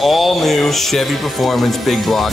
all new Chevy Performance Big Block.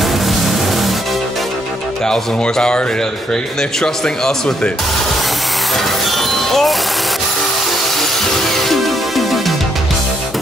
Thousand horsepower right out of the crate, and they're trusting us with it.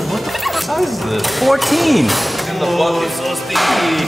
What size is this? 14. In the bucket. so stinky.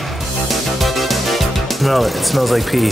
Smell it. It smells like pee.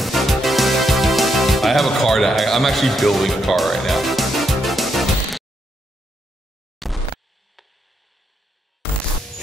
I have a car that I, I'm actually building a car right now.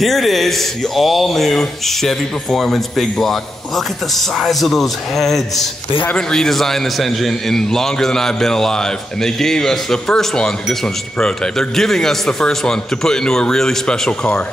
Here it is, the all new Chevy Performance Big Block. Look at the size of those heads. They haven't redesigned this engine in longer than I've been alive. And they gave us the first one, this one's just a prototype. They're giving us the first one to put into a really special car.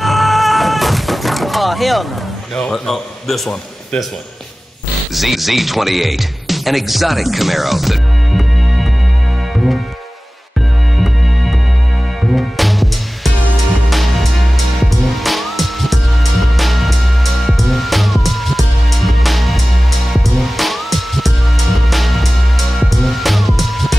Oh, hell no. No. Uh, oh, this one. This one. Z Z28, an exotic Camaro that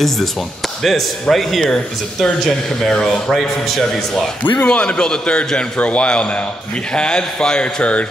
is this one? This right here is a third gen Camaro right from Chevy's lot. We've been wanting to build a third gen for a while now. We had Fire Turd.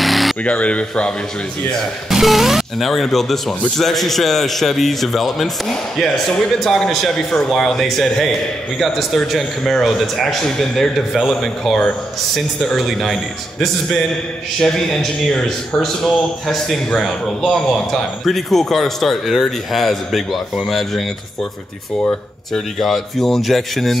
We got rid of it for obvious reasons. Yeah. And now we're gonna build this one, which is actually straight out of Chevy's development fleet. Yeah, so we've been talking to Chevy for a while and they said, hey, we got this third gen Camaro that's actually been their development car since the early 90s. This has been Chevy engineers' personal testing ground for a long, long time. Pretty cool car to start. It already has a big block. I'm imagining it's a 454. It's already got fuel injection in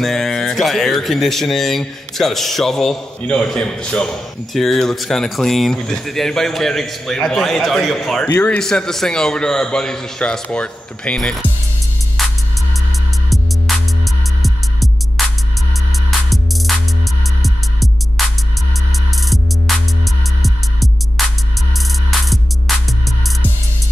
there. It's got air conditioning. It's got a shovel. You know it came with a shovel. Interior looks kind of clean. Did anybody want to explain I why think- it's I already think- apart? We already sent this thing over to our buddies at Strassport to paint it.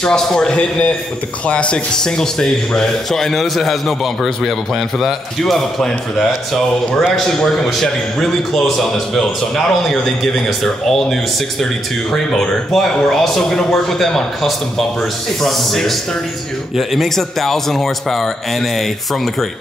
Strassport hitting it with the classic single stage red. So I notice it has no bumpers. We have a plan for that. We do have a plan for that. So we're actually working with Chevy really close on this build. So not only are they giving us their all new 632 crate motor, but we're also going to work with them on custom bumpers front and rear. 632. Yeah, it makes a thousand horsepower NA from the crate.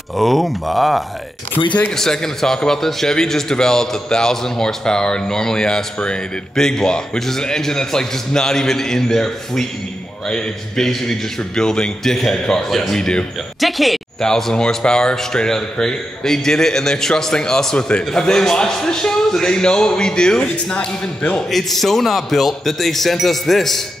Oh my. Can we take a second to talk about this? Chevy just developed a thousand horsepower, normally aspirated big block, which is an engine that's like just not even in their fleet anymore, right? It's basically just for building dickhead cars like Yes. we do. Yeah. Dickhead. Thousand horsepower straight out of the crate. They did it and they're trusting us with it. Have they watched the show? Do they know what we do? It's not even built. It's so not built that they sent us this,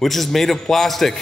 which is made of plastic.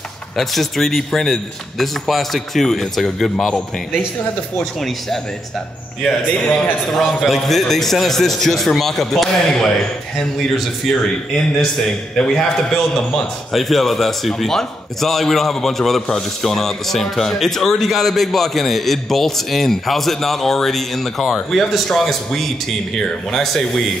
That's just 3D printed. This is plastic too. and It's like a good model paint. They still have the 427. It's not. Yeah, it's they the didn't wrong, have it's the the wrong valve. Like they, they sent us this just for mock-up. But anyway, 10 liters of fury in this thing that we have to build in a month. How you feel about that, Soupy? A month? It's not like we don't have a bunch of other projects going on at the same time. It's already got a big block in it. It bolts in. How's it not already in the car? We have the strongest we team here. When I say we,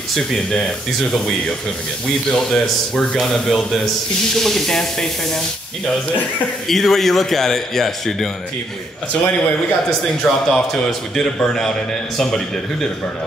Soupy and Dan, these are the we of Hoonigan. We built this. We're gonna build this. Did you go look at Dan's face right now? He knows it. Either way you look at it, yes, you're doing it. team we. So anyway, we got this thing dropped off to us. We did a burnout in it. Somebody did. Who did a burnout?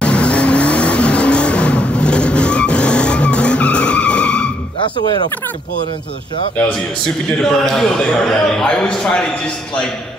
That's the way to fucking pull it into the shop. That was you. Soupy did a burnout the thing already. I always try to just like.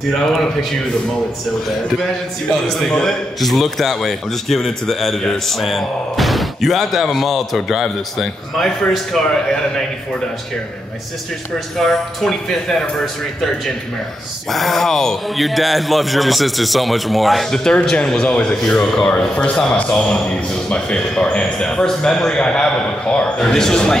Dude, I want to picture you with a mullet so bad. Imagine seeing Oh, this thing. Just look that way. I'm just giving it to the editors, man. Oh. You have to have a mullet to drive this thing. My first car, I had a 94 Dodge Caravan. My sister's first car, 25th anniversary, third gen Camaro. Wow, your dad loves your sister so much more. The third gen was always a hero car. The first time I saw one of these, it was my favorite car, hands down. First memory I have of a car. This was my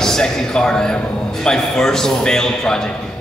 second car I ever owned. My first failed project.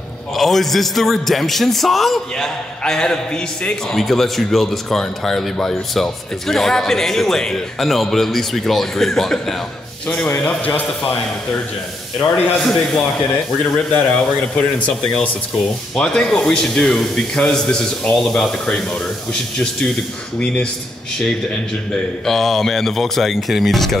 Oh, is this the redemption song? Yeah, I had a V6. We could let you build this car entirely by yourself. It's we gonna happen anyway. I know, but at least we could all agree upon it now. So anyway, enough justifying the third gen. It already has a big block in it. We're gonna rip that out. We're gonna put it in something else that's cool. Well, I think what we should do, because this is all about the crate motor, we should just do the cleanest shaved engine bay. Oh man, the Volkswagen kid in me just got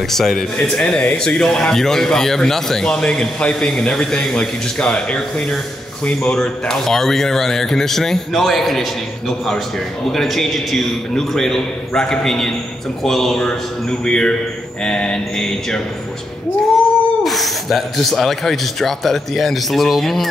excited. It's NA, so you don't have You to don't- you have nothing. plumbing and piping and everything. Like you just got air cleaner, clean motor, thousand. Are we gonna run air conditioning? No air conditioning, no power steering. We're gonna change it to a new cradle, racket pinion, some coilovers, new rear, and a Jerico four speed. That just I like how he just dropped that at the end, just a little. You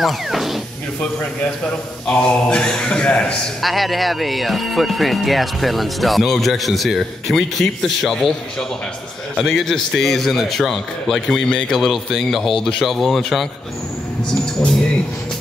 get a footprint gas pedal? Oh yes. I had to have a uh, footprint gas pedal installed. No objections here. Can we keep the shovel? The Shovel has to stay. I think it just stays in the trunk. Like, can we make a little thing to hold the shovel in the trunk? Z28.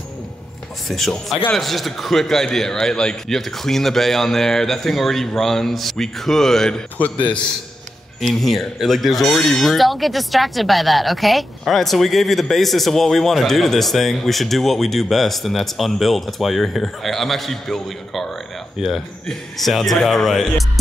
Official. I got it. Just a quick idea, right? Like, you have to clean the bay on there. That thing already runs. We could put this in here. Like, there's already room. Don't get distracted by that, okay? All right, so we gave you the basis of what we want to do to this thing. We should do what we do best, and that's unbuild. That's why you're here. I, I'm actually building a car right now. Yeah, sounds about right. size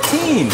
14.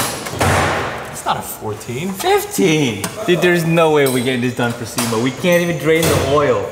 It's not a 14. 15! Dude, there's no way we're getting this done for SEMA. We can't even drain the oil.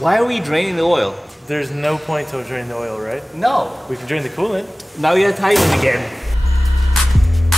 Why are we draining the oil? There's no point to drain the oil, right? No. We can drain the coolant. Now we gotta tighten it again.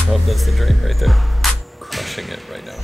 Oh, that's the drain right there. Crushing it right now.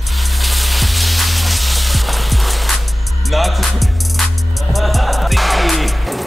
Not to.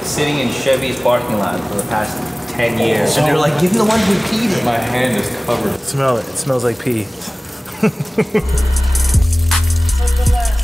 Sitting in Chevy's parking lot for the past 10 years. And they're like, give me the one who peed it. My hand is covered. Smell it. It smells like pee.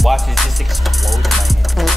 Watch it just explode in my hand.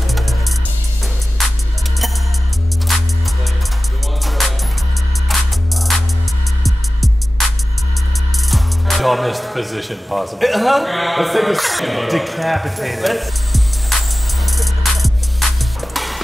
Dumbest position possible. Uh -huh. Let's take a decapitated.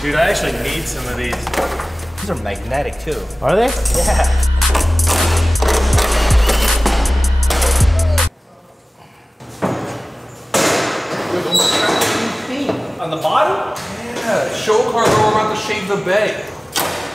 Dude, I actually need some of these. These are magnetic too. Are they? Yeah. On the bottom? Yeah, show car where we're about to shave the bay.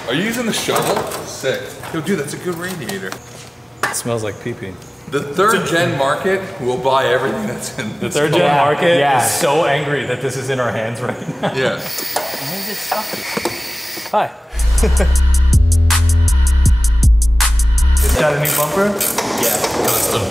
Are you using the shovel? Sick. Yo, dude, that's a good radiator. It smells like pee pee. The third gen market will buy everything that's in The this. third gen Yeah, market yeah. is so angry that this is in our hands right now. Yeah. Where's it stuck? Hi. It's got a new bumper? Yeah. Custom?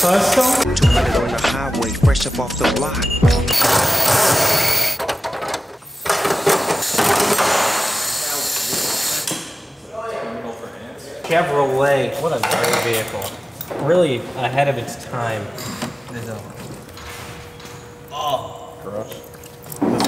Custom? 200 on the highway, fresh up off the block. Chevrolet. What a great vehicle. Really ahead of its time.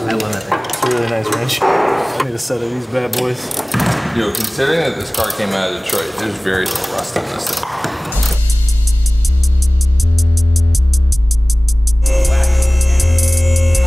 I love that thing. It's a really nice wrench. I need a set of these bad boys. Yo, considering that this car came out of Detroit, there's very little rust in this thing.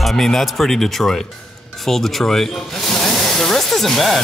I mean, that's pretty Detroit. Full Detroit. Nice. The rest isn't bad.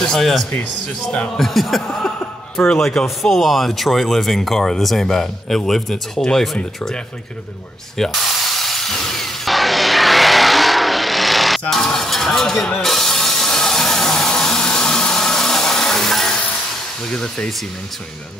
Just Oh, yeah. this piece. Just that one. For like a full on Detroit living car, this ain't bad. It lived its whole life in Detroit. Definitely could have been worse. Yeah. Look at the face he makes when he does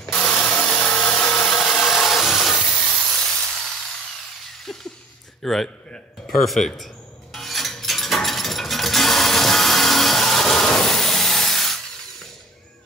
it. You're right. Perfect.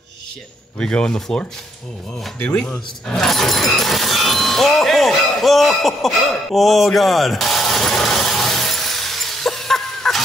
Shit. We go in the floor? Oh, Did we? Oh! Oh! oh God.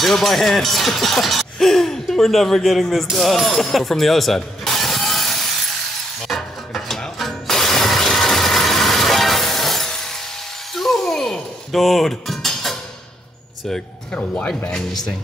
Do it by hand. We're never getting this done. Go from the other side. Dude. Sick. Kind of wide bang this thing.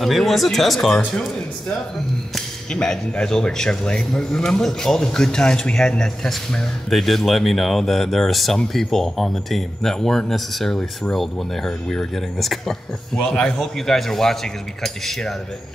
I mean, it was a test car. Can you imagine guys over at Chevrolet? Remember all the good times we had in that test Camaro? They did let me know that there are some people on the team that weren't necessarily thrilled when they heard we were getting this car. Well, I hope you guys are watching because we cut the shit out of it.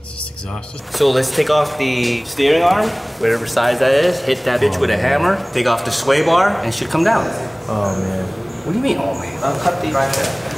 It's just exhausted. So let's take off the steering arm, whatever size that is, hit that bitch with a hammer, take off the sway bar, and it should come down. Oh man. What do you mean, oh man? I'll cut the drive shaft.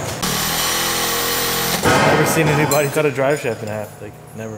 I've never seen anybody cut a drive shaft in half. Like, never.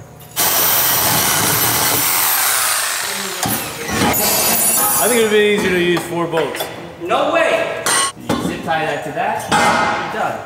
I think it would be easier to use four bolts. No way! You zip tie that to that, you're done.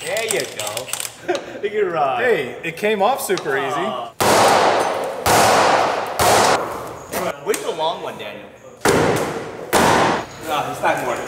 There you go. Look at Rod. Hey, it came off super easy. Where's the long one, Daniel? No, it's not gonna work.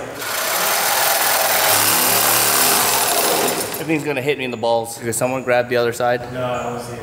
Everything's gonna hit me in the balls. Because someone grab the other side. No, I don't see it.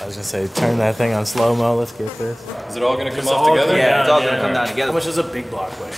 I was gonna say, turn that thing on slow mo. Let's get this. Is it all gonna come It's off together? Yeah, it's all gonna yeah. come down together. How together. much does a big block weigh?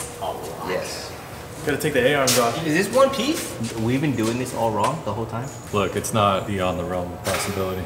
Yes. Gotta take the A arms off. Is this one piece? We've been doing this all wrong the whole time. Look, it's not beyond the realm of possibility.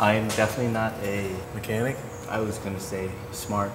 I'm definitely not a. Mechanic? I was gonna say smart.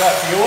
Got fuel?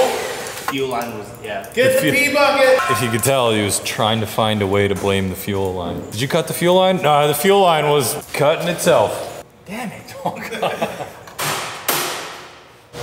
Fuel line was yeah. Get the P bucket! If you could tell, he was trying to find a way to blame the fuel line. Did you cut the fuel line? No, the fuel line was cutting itself. Damn it! Oh god.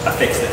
I fixed it.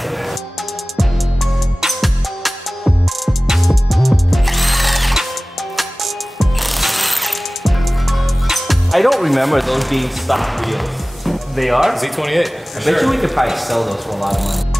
I don't remember those being stock wheels. They are? Z28. I bet you we could probably sell those for a lot of money.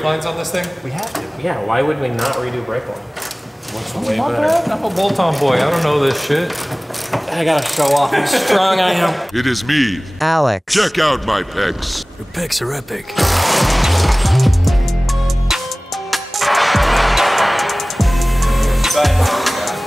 Brake lines on this thing? We have to. Yeah, why would we not redo brake line? Looks way better. I'm a bolt-on boy. I don't know this shit. I gotta show off how strong I am. It is me. Alex. Check out my pecs. Your picks are epic.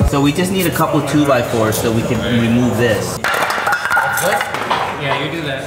So we just need a couple two by fours so we can remove this. Yeah, you do that.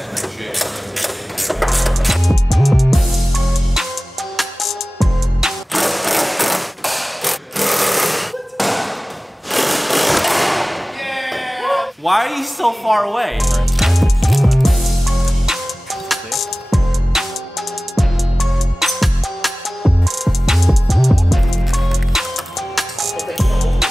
Why are you so far away?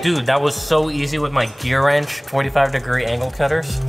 Dude, that was so easy with my gear wrench, 45 degree angle cutters.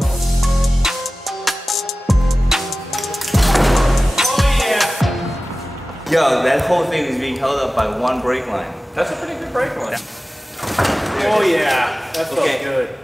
Oh yeah. Yo, that whole thing is being held up by one brake line. That's a pretty good brake line. Oh yeah, that felt Okay. good.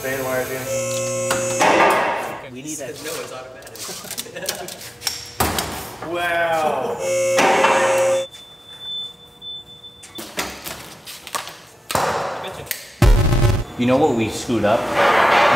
Fan wires in. We need that. No, it's automatic. Wow. You know what we screwed up?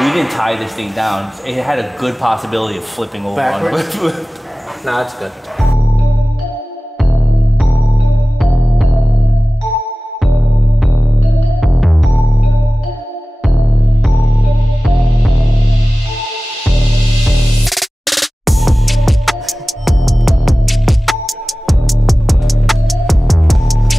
We didn't tie this thing down. It had a good possibility of flipping over Backwards? on Nah, it's good.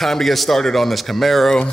Time to get started on this Camaro.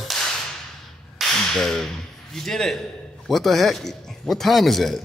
The, You did it. what the heck? What time is it?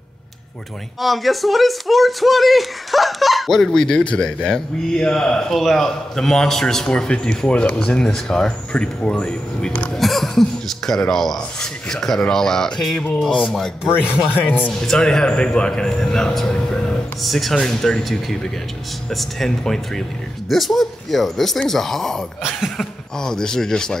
420. Um, guess what? It's 420. What did we do today, Dan? We uh, pulled out the monstrous 454 that was in this car. Pretty poorly we did that. Just cut it all off. Just cut it all out. Cables, Oh my god. brake lines. Oh. It's already had a big block in it, and now it's ready for another. 632 cubic inches. That's 10.3 liters. This one? Yo, this thing's a hog. oh, this is just like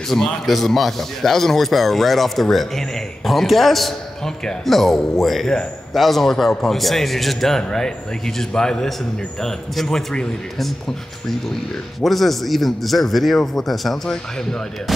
this is a mock up. Thousand horsepower right off the rip. NA. Pump gas? Pump gas. No way. Yeah. Thousand horsepower pump I'm gas. saying you're just done, right? Like you just buy this and then you're done. 10.3 liters. 10.3 liters. What is this even? Is there a video of what that sounds like? I have no idea.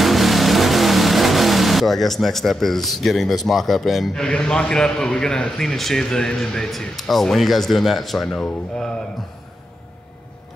So I guess next step is getting this mock up in. We're gonna mock it up, but we're gonna clean and shave the engine bay too. Oh, when you guys doing that? So I know. Um,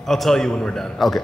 I'll tell you when we're done. Okay.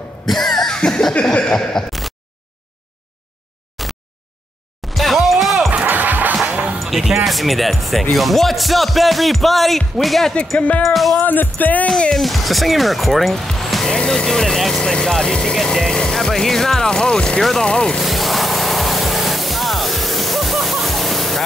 You can't give me that thing. What's up, everybody? We got the Camaro on the thing, and is this thing even recording? Daniel's doing an excellent job. You should get Daniel. Yeah, but he's not a host. You're the host.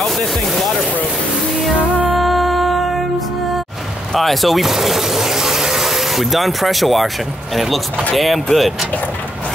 Hope this thing's waterproof. All right, so we we've done pressure washing, and it looks damn good.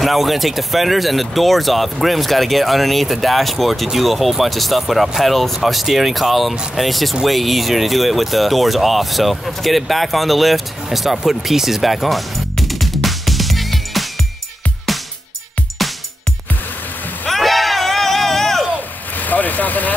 Now we're gonna take the fenders and the doors off. Grim's gotta get underneath the dashboard to do a whole bunch of stuff with our pedals, our steering columns, and it's just way easier to do it with the doors off. So get it back on the lift and start putting pieces back on. Oh, did something happen?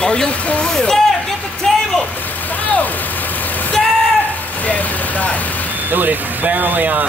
Are you for real? Sir, get the table! No! Sir! Dude, it's barely on.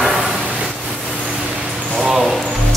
Oh.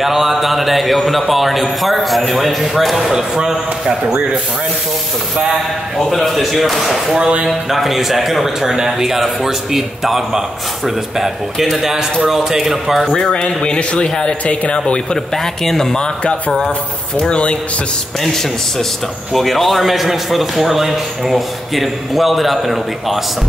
Got a lot done today. We opened up all our new parts. Got a new engine cradle for the front. Got the rear differential for the back. Opened up this universal four-link. Not gonna use that. Gonna return that. We got a four speed dog box for this bad boy. Getting the dashboard all taken apart. Rear end, we initially had it taken out, but we put it back in the mock up for our four link suspension system. We'll get all our measurements for the four link and we'll get it welded up and it'll be awesome.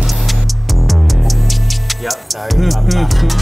Yep.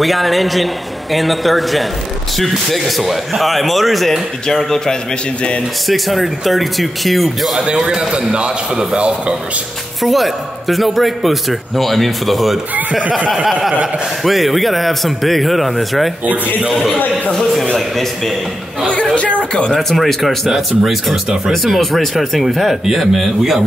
We got an engine in the third gen. Soupy, take us away. All right, motor's in. The Jerico transmission's in. 632 cubes. Yo, I think we're gonna have to notch for the valve covers. For what? There's no brake booster. No, I mean for the hood. Wait, we gotta have some big hood on this, right? Or just It's no gonna be hood. like the hood's gonna be like this big. Look at a Jerico. That's some race car stuff. That's some race car stuff right there. That's the there. most race car thing we've had. Yeah, man. We got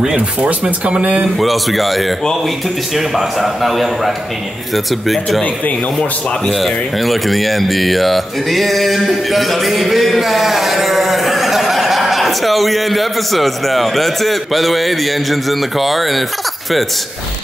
reinforcements coming in. What else we got here? Well, we took the steering box out. Now we have a rack pinion. That's a big That's jump. a big thing. No more sloppy Yeah. steering. And look, in the end, the uh, In the end, doesn't even matter. that's how we end episodes now. That's it. By the way, the engine's in the car and it fits.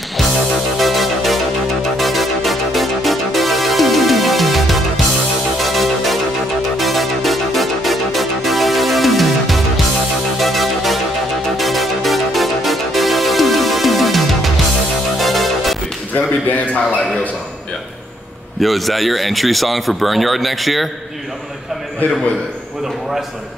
Yo, is that your entry song for Burnyard next year? Dude, I'm gonna come in Hit him with it. with a wrestler.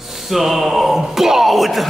So ball with the.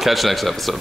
Catch next episode.